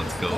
let's go.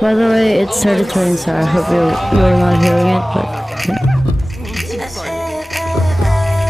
By the way, it started turning, so I hope you're, you're not hearing it, but...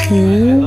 Hmm?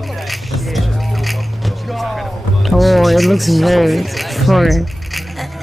Oh, it looks very foreign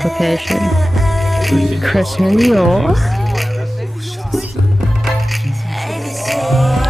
location. Crescencio.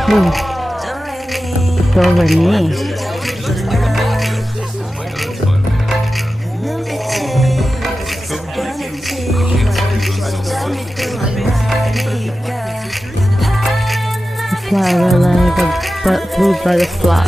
Hmm. Do re Fly like a but blue butterfly.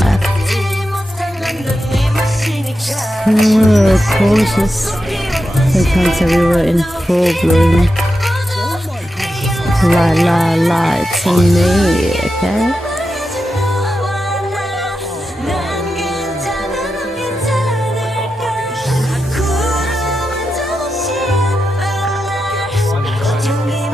Oh, gorgeous. Sometimes everywhere in full bloom. La la la, it's me, okay?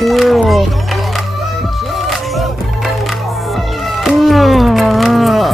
Whoa. Whoa.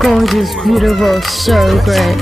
Gorgeous, beautiful, so great.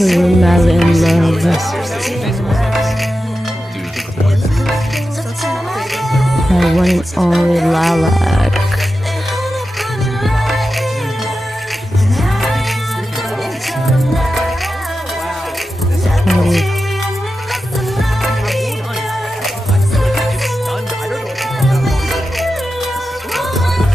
We in love. I and only lilac.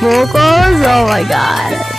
Vocals, oh my god.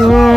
Whoa,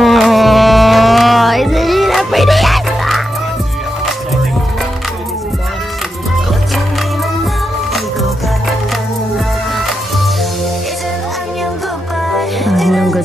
Whoa,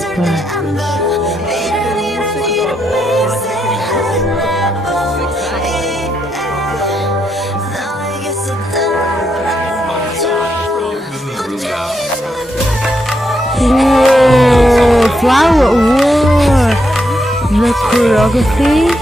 flower, whoa. The choreography.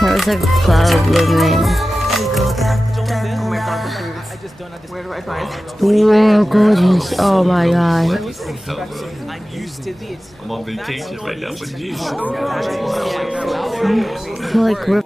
That was like a cloud blooming. Where do I find? Whoa, gorgeous. Oh my god. I'm used to this. I'm on vacation right now, but jeez. Oh, like, rip